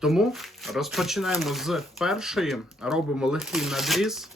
Тому розпочинаємо з першої, робимо легкий надріз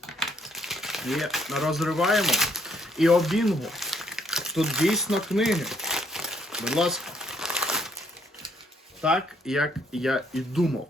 і розриваємо. І обінгу. Тут дійсно книги. Будь ласка. Так, як я і думав.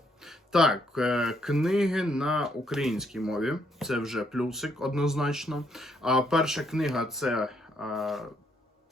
Так, е, книги на українській мові. Це вже плюсик однозначно. А перша книга це е,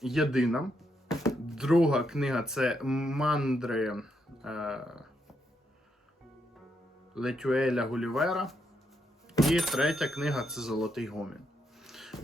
єдина. Друга книга це мандри е, Летюеля Гулівера. І третя книга це Золотий Гомін.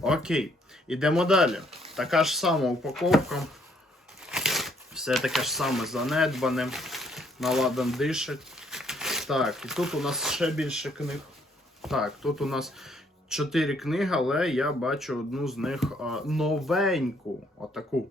Окей, ідемо далі. Така ж сама упаковка. Все таке ж саме занедбане. Наладан дишить. Так, і тут у нас ще більше книг. Так, тут у нас чотири книги, але я бачу одну з них новеньку. Отаку.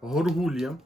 Горгулья.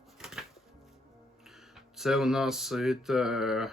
Це у нас від е,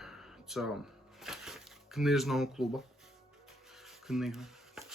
цього книжного клубу. Книга.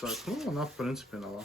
Так, ну вона, в принципі, нова.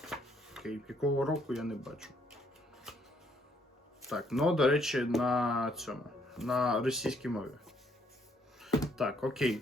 Окей, якого року я не бачу. Так, ну, до речі, на цьому. На російській мові. Так, окей.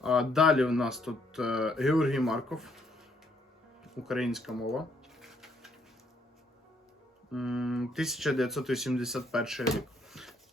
А, далі у нас тут е, Георгій Марков. Українська мова. 1981 рік.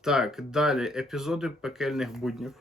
Так, далі епізоди пекельних буднів.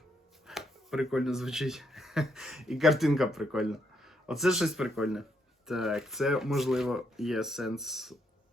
Прикольно звучить. І картинка прикольна. Оце щось прикольне. Так, це можливо є сенс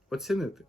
оцінити.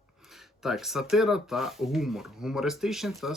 Так, сатира та гумор. Гумористичні та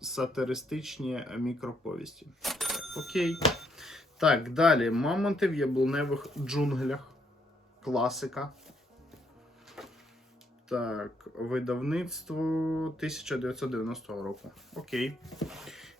сатиристичні мікроповісті. Так, окей. Так, далі. Мамонти в яблуневих джунглях. Класика. Так, видавництво 1990 року. Окей.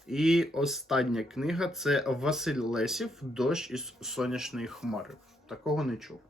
І остання книга це Василь Лесів Дощ із сонячної хмари. Такого не чув.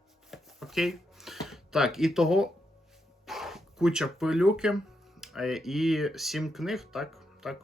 Окей. Так, і того куча пилюки е, і сім книг, так, так.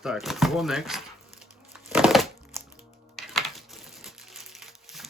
Так, go next.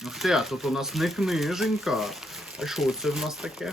Ух ти, а тут у нас не книженька. А що це в нас таке?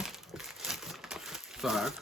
Так.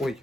Ой.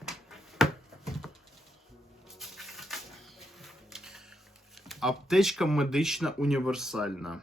Аптечка медична універсальна.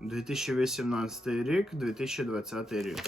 2018 рік, 2020 рік.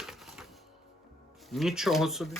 Нічого собі.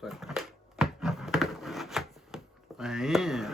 Так. Е.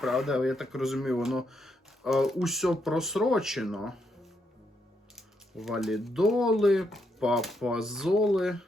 Правда, я так розумію, воно е, усе просрочено. Валідоли, папазоли.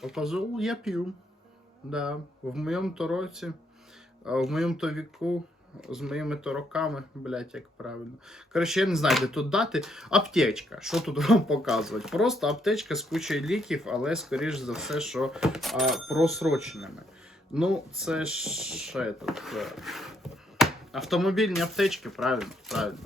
Папазол я п'ю. Да, в моєму то році, в моєму то віку, з моїми то роками, блять, як правильно. Коротше, я не знаю, де тут дати. Аптечка. Що тут вам показувати? Просто аптечка з кучою ліків, але скоріш за все, що а, просроченими. Ну, це ще тут. Автомобільні аптечки, правильно, правильно.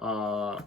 А,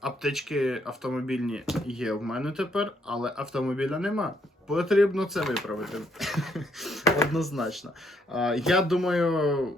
аптечки автомобільні є в мене тепер, але автомобіля нема. Потрібно це виправити. Однозначно. А, Я думаю,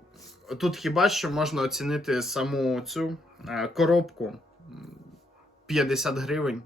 тут хіба що можна оцінити саму цю коробку 50 гривень.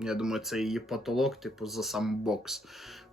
Я думаю, це її потолок, типу, за сам бокс.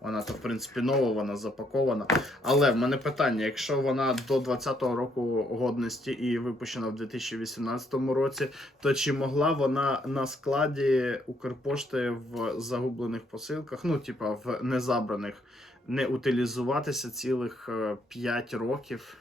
Вона то, в принципі, нова, вона запакована. Але в мене питання: якщо вона до 2020 року годності і випущена в 2018 році, то чи могла вона на складі Укрпошти в загублених посилках, ну, типа в незабраних, не утилізуватися цілих 5 років?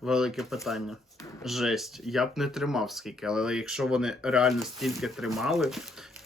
Велике питання. Жесть. Я б не тримав скільки, але якщо вони реально стільки тримали,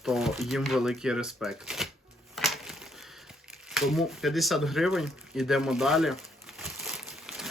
то їм великий респект. Тому 50 гривень, ідемо далі.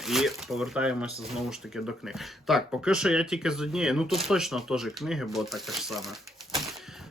І повертаємося знову ж таки до книг. Так, поки що я тільки з однієї. Ну тут точно теж книги, бо таке ж саме.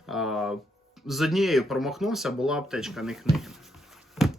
А, з однією промахнувся, була аптечка, не книги.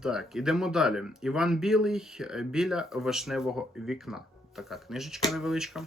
Так, ідемо далі. Іван Білий е, біля вишневого вікна. Така книжечка невеличка.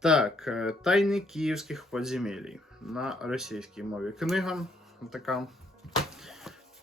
Так, е, Тайни київських подземелій. На російській мові книга. Така.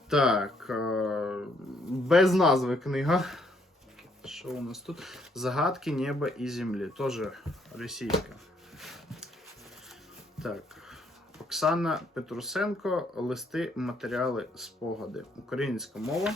Так. е, Без назви книга. Що у нас тут? Загадки неба і землі. Теж російська. Так. Оксана Петрусенко, листи, матеріали, спогади. Українська мова.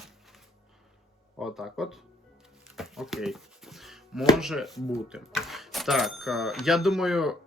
Отак от. Окей. Може бути. Так, е, я думаю,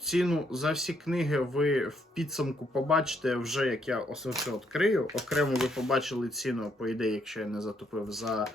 ціну за всі книги ви в підсумку побачите вже як я ось оце відкрию. Окремо ви побачили ціну, по ідеї, якщо я не затопив за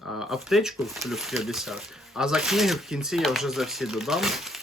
аптечку плюс 50. А за книги в кінці я вже за всі додам.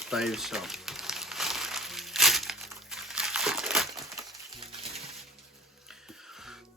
Та і все.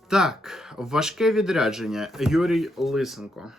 Так, важке відрядження. Юрій Лисенко.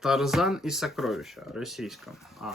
Тарзан і Сокровища. Російська. А,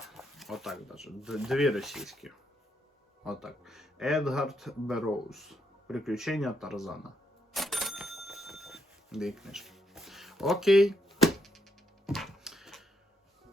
отак даже. Дві російські. Отак. Едгард Бероуз. Приключення Тарзана. Дві книжки. Окей.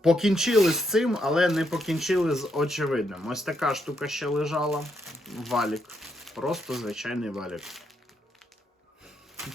Покінчили з цим, але не покінчили з очевидним. Ось така штука ще лежала. Валік. Просто звичайний валік.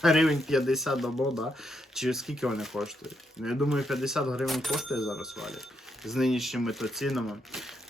Гривень 50 дамо, да? Чи скільки вони коштують? Я думаю, 50 гривень коштує зараз валік. З нинішніми то цінами.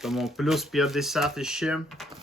Тому плюс 50 іще.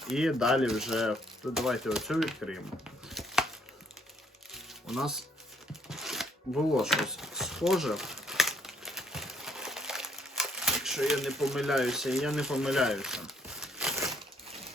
І далі вже. Давайте оцю відкриємо. У нас було щось схоже. Якщо я не помиляюся, я не помиляюся.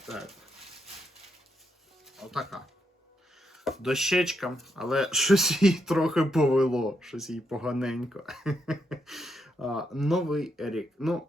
Так. Отака. Дощечка, але щось їй трохи повело, щось їй поганенько. новий рік. Ну,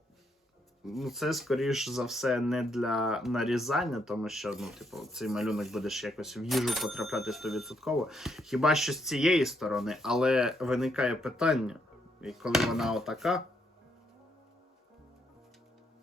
ну, це, скоріш за все, не для нарізання, тому що, ну, типу, цей малюнок будеш якось в їжу потрапляти 100%. Хіба що з цієї сторони, але виникає питання. І коли вона отака.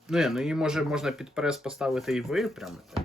Ну, ні, ну її може можна під прес поставити і випрямити.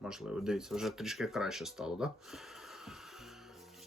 Можливо, дивіться, вже трішки краще стало, да?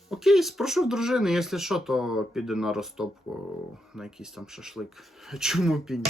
Окей, спрошу в дружини, якщо що, то піде на розтопку на якийсь там шашлик. Чому б?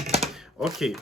Окей.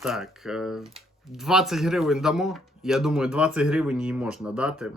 Так. е, 20 гривень дамо. Я думаю, 20 гривень їй можна дати.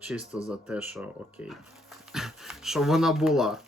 Чисто за те, що окей. Що вона була.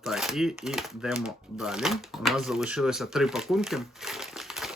Так, і і йдемо далі. У нас залишилося три пакунки.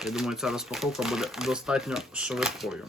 Я думаю, ця розпаковка буде достатньо швидкою.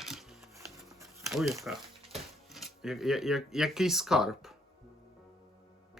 Ой, яка. Я, я, я, який скарб?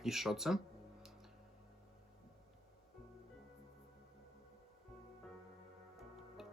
І що це?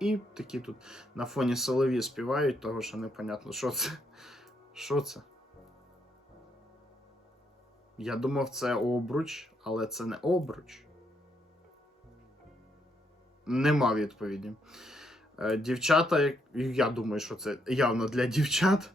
І такі тут на фоні солові співають, того що непонятно, що це. Що це? Я думав, це обруч, але це не обруч. Нема відповіді. Е, Дівчата, я думаю, що це явно для дівчат.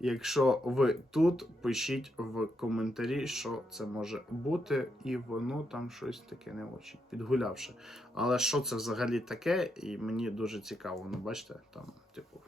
Якщо ви тут, пишіть в коментарі, що це може бути, і воно там щось таке не очень підгулявши. Але що це взагалі таке, і мені дуже цікаво. Ну, бачите, там, типу,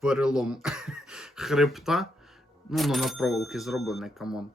перелом хребта. Ну, ну на проволоки зроблений, камон.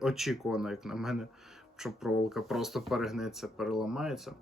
Очікувано, як на мене, що проволока просто перегнеться, переламається.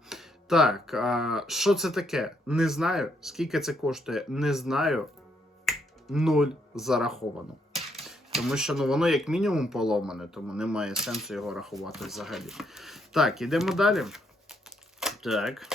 Так, а, що це таке? Не знаю. Скільки це коштує? Не знаю. Нуль зараховано. Тому що ну, воно як мінімум поломане, тому немає сенсу його рахувати взагалі. Так, ідемо далі. Так.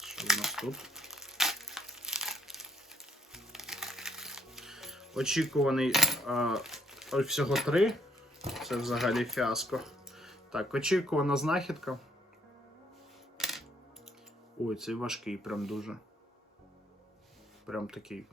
Що в нас тут? Очікуваний а, всього три. Це взагалі фіаско. Так, очікувана знахідка. Ой, цей важкий прям дуже. Прям такий.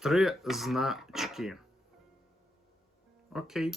Три значки. Окей.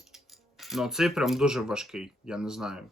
Ну, цей прям дуже важкий, я не знаю.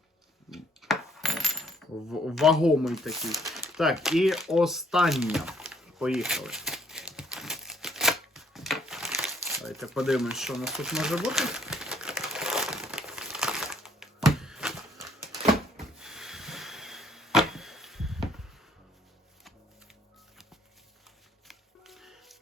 В- вагомий такий. Так, і остання. Поїхали. Давайте подивимось, що у нас тут може бути.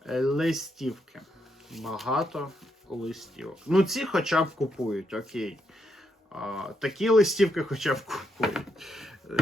Е, Листівки. Багато листівок. Ну, ці хоча б купують, окей. А, такі листівки хоча б купують.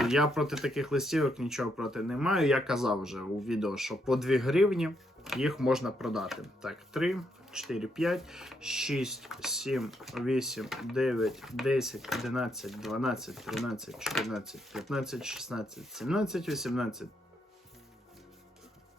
Я проти таких листівок нічого проти не маю. Я казав вже у відео, що по 2 гривні їх можна продати. Так, 3, 4, 5, 6, 7, 8, 9, 10, 11, 12, 13, 14, 15, 16, 17, 18.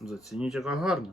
Зацініть, яка гарна.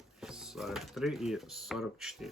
43 і 44.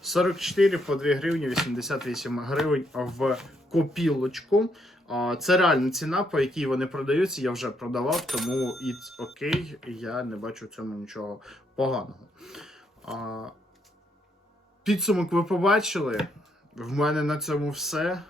44 по 2 гривні 88 гривень в копілочку. Це реальна ціна, по якій вони продаються. Я вже продавав, тому it's окей. Я не бачу в цьому нічого поганого. Підсумок ви побачили. В мене на цьому все.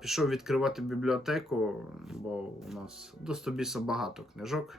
Пішов відкривати бібліотеку, бо у нас достобіса багато книжок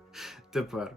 тепер.